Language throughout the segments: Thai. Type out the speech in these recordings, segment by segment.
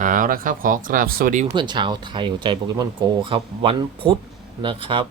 เอาละครับขอกราบสวัสดีเพื่อนชาวไทยหัวใจโปเกมอนโกครับ วันพุธนะครับ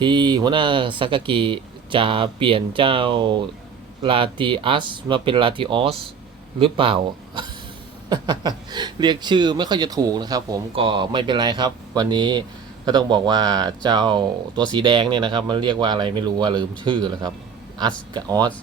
ที่หัวหน้าซากากิจะเปลี่ยนเจ้าลาติอัสมาเป็นลาติออสหรือเปล่า เรียกชื่อไม่ค่อยจะถูกนะครับ ผมก็ไม่เป็นไรครับ วันนี้ก็ต้องบอกว่าเจ้าตัวสีแดงเนี่ยนะครับ มันเรียกว่าอะไรไม่รู้ว่าลืมชื่อแล้วครับอัสกับออส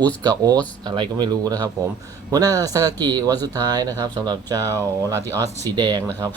อุสกับโอสอะไรก็ไม่รู้นะครับผม หัวหน้าซากากิวันสุดท้ายนะครับสำหรับเจ้าลาติออสสีแดงนะครับ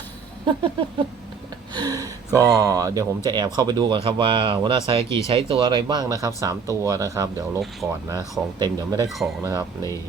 ก็เดี๋ยวผมจะแอบเข้าไปดูก่อนครับว่าหัวหน้าซากากิใช้ตัวอะไรบ้างนะครับสามตัวนะครับ เดี๋ยวลบก่อนนะ ของเต็มเดี๋ยวไม่ได้ของนะครับนี่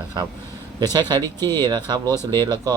นะครับ เดี๋ยวใช้ไคลิกี้นะครับโรสเลสแล้วก็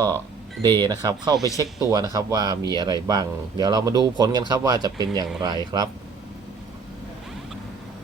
เดย์นะครับเข้าไปเช็คตัวนะครับว่ามีอะไรบ้าง เดี๋ยวเรามาดูผลกันครับว่าจะเป็นอย่างไรครับ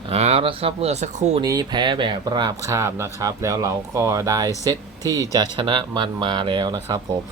เอาละครับเมื่อสักครู่นี้แพ้แบบราบคาบนะครับ แล้วเราก็ได้เซตที่จะชนะมันมาแล้วนะครับผม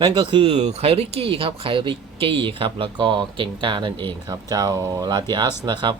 นั่นก็คือไคริกี้ครับไคริกี้ครับแล้วก็เก่งกานั่นเองครับ เจ้าลาติอัสนะครับ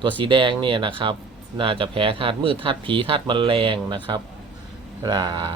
ตัวสีแดงเนี่ยนะครับ น่าจะแพ้ธาตุมืดธาตุผีธาตุแมลงนะครับ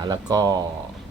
แล้วก็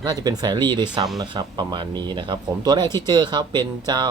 น่าจะเป็นแฟรี่ด้วยซ้ำนะครับ ประมาณนี้นะครับ ผมตัวแรกที่เจอครับเป็นเจ้า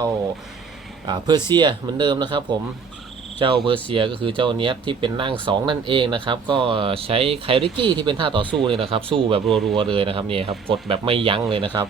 เพอร์เซียเหมือนเดิมนะครับ ผม เจ้าเพอร์เซียก็คือเจ้าเนี้ยที่เป็นร่างสองนั่นเองนะครับ ก็ใช้ไคริกี้ที่เป็นท่าต่อสู้เนี่ยนะครับ สู้แบบรัวๆเลยนะครับเนี่ยครับกดแบบไม่ยั้งเลยนะครับ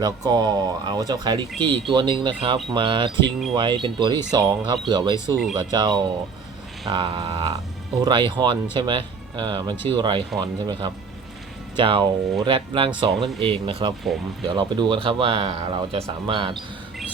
แล้วก็เอาเจ้าไคริกี้ตัวหนึ่งนะครับ มาทิ้งไว้เป็นตัวที่สองครับเผื่อไว้สู้กับเจ้าอ่าไรฮอนใช่ไหมอ่ามันชื่อไรฮอนใช่ไหมครับเจ้าแรดร่างสองนั่นเองนะครับ ผมเดี๋ยวเราไปดูกันครับว่าเราจะสามารถ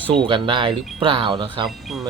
สู้กันได้หรือเปล่านะครับแหม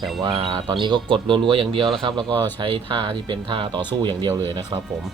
แต่ว่าตอนนี้ก็กดรัวๆอย่างเดียวแล้วครับ แล้วก็ใช้ท่าที่เป็นท่าต่อสู้อย่างเดียวเลยนะครับ ผม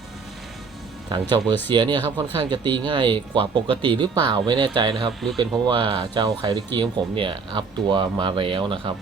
ทางเจ้าเปอร์เซียเนี่ยครับค่อนข้างจะตีง่ายกว่าปกติหรือเปล่าไม่แน่ใจนะครับ หรือเป็นเพราะว่าเจ้าไคริกี้ของผมเนี่ยอัพตัวมาแล้วนะครับ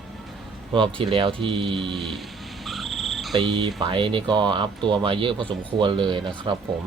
รอบที่แล้วที่ตีไปนี่ก็อัพตัวมาเยอะพอสมควรเลยนะครับ ผม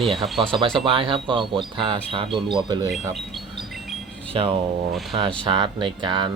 นี่ครับก็สบายๆครับก็กดท่าชาร์จรัวๆไปเลยครับ เจ้าท่าชาร์จในการ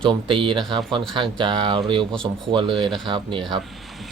โจมตีนะครับ ค่อนข้างจะเร็วพอสมควรเลยนะครับนี่ครับ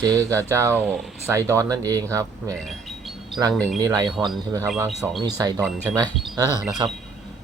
เจอกับเจ้าไซดอนนั่นเองครับแหมร่างหนึ่งนี่ไลฮอนใช่ไหมครับร่างสองนี่ไซดอนใช่ไหมอ่านะครับ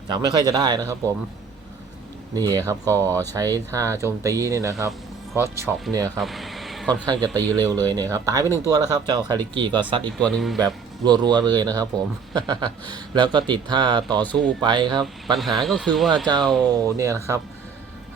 จำไม่ค่อยจะได้นะครับผมนี่ครับก็ใช้ท่าโจมตีนี่นะครับครอสช็อปเนี่ยครับ ค่อนข้างจะตีเร็วเลยเนี่ยครับตายไปหนึ่งตัวแล้วครับเจ้าคาริกิก็ซัดอีกตัวหนึ่งแบบรัวๆเลยนะครับผม แล้วก็ติดท่าต่อสู้ไปครับ ปัญหาก็คือว่าเจ้าเนี่ยนะครับ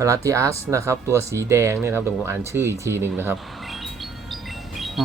ลาติอัสนะครับตัวสีแดงเนี่ยครับเดี๋ยวผมอ่านชื่ออีกทีหนึ่งนะครับ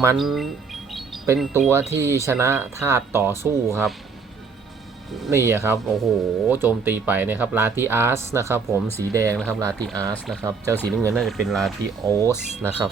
มันเป็นตัวที่ชนะธาตุต่อสู้ครับนี่อะครับโอ้โหโจมตีไปนะครับลาติอัสนะครับผมสีแดงนะครับลาติอัสนะครับเจ้าสีน้ำเงินน่าจะเป็นลาติโอสนะครับ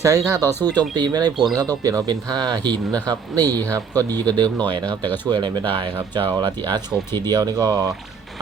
ใช้ท่าต่อสู้โจมตีไม่ได้ผลครับต้องเปลี่ยนมาเป็นท่าหินนะครับ นี่ครับก็ดีกว่าเดิมหน่อยนะครับ แต่ก็ช่วยอะไรไม่ได้ครับ เจ้าลาติอาร์โฉบทีเดียวนี่ก็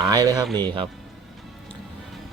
ตายเลยครับนี่ครับ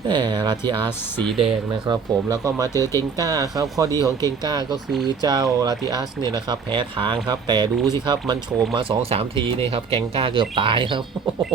แหมลาติอาร์สีแดงนะครับผมแล้วก็มาเจอเกงก้าครับ ข้อดีของเกงก้าก็คือเจ้าลาติอาร์เนี่ยนะครับ แพ้ทางครับ แต่ดูสิครับมันโฉมมา2อสามทีนี่ครับเกงก้าเกือบตายครับโอ้โห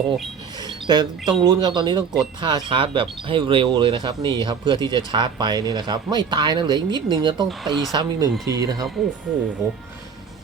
แต่ต้องลุ้นครับตอนนี้ต้องกดท่าชาร์จแบบให้เร็วเลยนะครับ นี่ครับเพื่อที่จะชาร์จไปนี่นะครับ ไม่ตายนะเหลืออีกนิดนึงจะต้องตีซ้ำอีกหนึ่งทีนะครับโอ้โห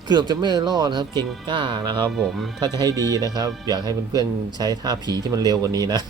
เกือบจะไม่รอดนะครับเก่งกล้านะครับ ผมถ้าจะให้ดีนะครับ อยากให้เพื่อนๆใช้ท่าผีที่มันเร็วกว่านี้นะ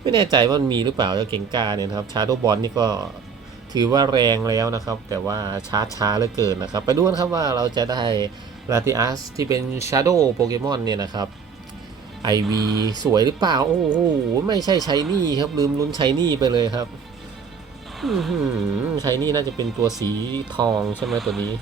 ไม่แน่ใจว่ามันมีหรือเปล่าเจ้าเก่งกล้าเนี่ยครับชาร์โดบอลนี่ก็ถือว่าแรงแล้วนะครับ แต่ว่าชาร์จช้าเหลือเกินนะครับ ไปดูกันครับว่าเราจะได้ลาติอัสที่เป็นชาร์โดโปเกมอนเนี่ยนะครับ ไอวีสวยหรือเปล่า โอ้โห ไม่ใช่ใช้นี่ครับ ลืมลุ้นใช้นี่ไปเลยครับใช้นี่น่าจะเป็นตัวสีทองใช่ไหมตัวนี้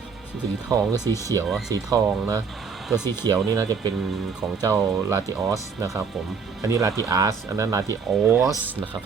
สีทองก็สีเขียวอะสีทองนะ ตัวสีเขียวนี่น่าจะเป็นของเจ้าลาติออสนะครับผม อันนี้ลาติอัสอันนั้นลาติออสนะครับ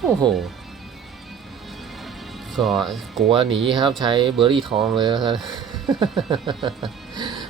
โอ้โหก็กลัวหนีครับใช้เบอร์รี่ทองเลยนะครับ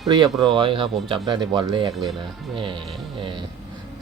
เรียบร้อยครับผมจำได้ในบอลแรกเลยนะแหม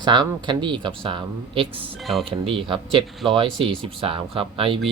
สามแคนดี้กับสาม XL แคนดี้ครับเจ็ดร้อยสี่สิบสามครับ IV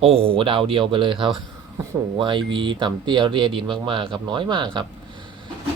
โอ้โห ดาวเดียวไปเลยครับ โอ้โห IV ต่ำเตี้ยเรียดินมากๆ ครับน้อยมากครับ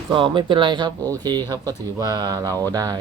ก็ไม่เป็นไรครับ โอเคครับก็ถือว่าเราได้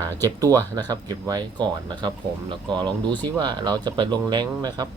าเก็บตัวนะครับเก็บไว้ก่อนนะครับผมแล้วก็ลองดูซิว่าเราจะไปลงแรงนะครับ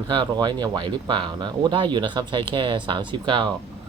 1,500 เนี่ยไหวหรือเปล่านะ โอ้ได้อยู่นะครับใช้แค่ 39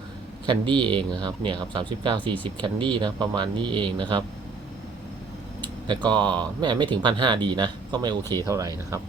แคนดี้เองนะครับเนี่ยครับ39 40แคนดี้นะประมาณนี้เองนะครับแต่ก็แม่ไม่ถึงพันห้าดีนะ ก็ไม่โอเคเท่าไหร่นะครับ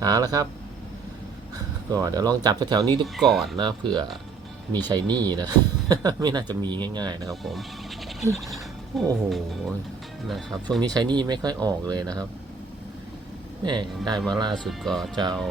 เอาละครับก็เดี๋ยวลองจับแถวๆนี้ดูก่อนนะเผื่อมีชัยนี่นะ ไม่น่าจะมีง่าย ๆ นะครับ ผม โอ้โหนะครับช่วงนี้ชัยนี่ไม่ค่อยออกเลยนะครับแม่ได้มาล่าสุดก็จะเอา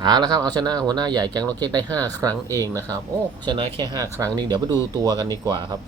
เอาละครับเอาชนะหัวหน้าใหญ่แก๊งโรเก็ตได้ 5 ครั้งเองนะครับ โอ้ชนะแค่ 5 ครั้งนี่เดี๋ยวไปดูตัวกันดีกว่าครับ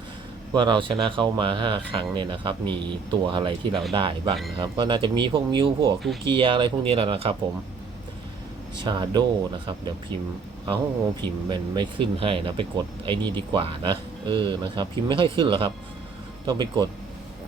ว่าเราชนะเข้ามา 5 ครั้งเนี่ยนะครับ มีตัวอะไรที่เราได้บ้างนะครับ ก็น่าจะมีพวกมิวพวกลูเกียอะไรพวกนี้แหละนะครับ ผมชาโดนะครับ เดี๋ยวพิมพ์เอ้าพิมพ์มันไม่ขึ้นให้นะไปกดไอ้นี่ดีกว่านะเออนะครับ พิมพ์ไม่ค่อยขึ้นหรอกครับ ต้องไปกด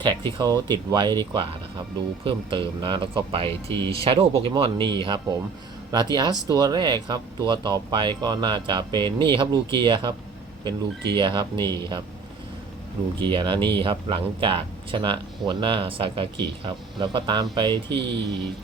แท็กที่เขาติดไว้ดีกว่านะครับ ดูเพิ่มเติมนะ แล้วก็ไปที่ Shadow Pokemon นี่ครับผม ลาติอัสตัวแรกครับ ตัวต่อไปก็น่าจะเป็นนี่ครับลูเกียครับ เป็นลูเกียครับนี่ครับลูเกียนะนี่ครับ หลังจากชนะหัวหน้าซากากิครับ แล้วก็ตามไปที่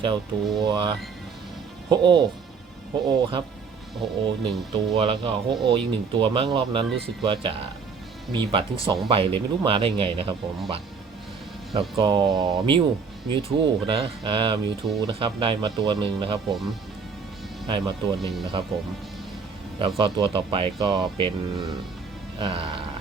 เจ้าตัวโฮโอโฮโอครับโฮโอหนึ่งตัวแล้วก็โฮโออีกหนึ่งตัวมั้งรอบนั้นรู้สึกว่าจะมีบัตรถึงสองใบเลยไม่รู้มาได้ไงนะครับผมบัตร แล้วก็มิวมิวทูนะอ่ามิวทูนะครับได้มาตัวหนึ่งนะครับผม ได้มาตัวหนึ่งนะครับผมแล้วก็ตัวต่อไปก็เป็นอ่า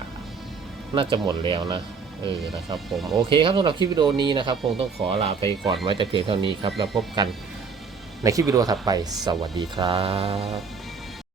น่าจะหมดแล้วนะเออนะครับผมโอเคครับสำหรับคลิปวิดีโอนี้นะครับคงต้องขอลาไปก่อนไว้แต่เพียงเท่านี้ครับแล้วพบกันในคลิปวิดีโอถัดไปสวัสดีครับ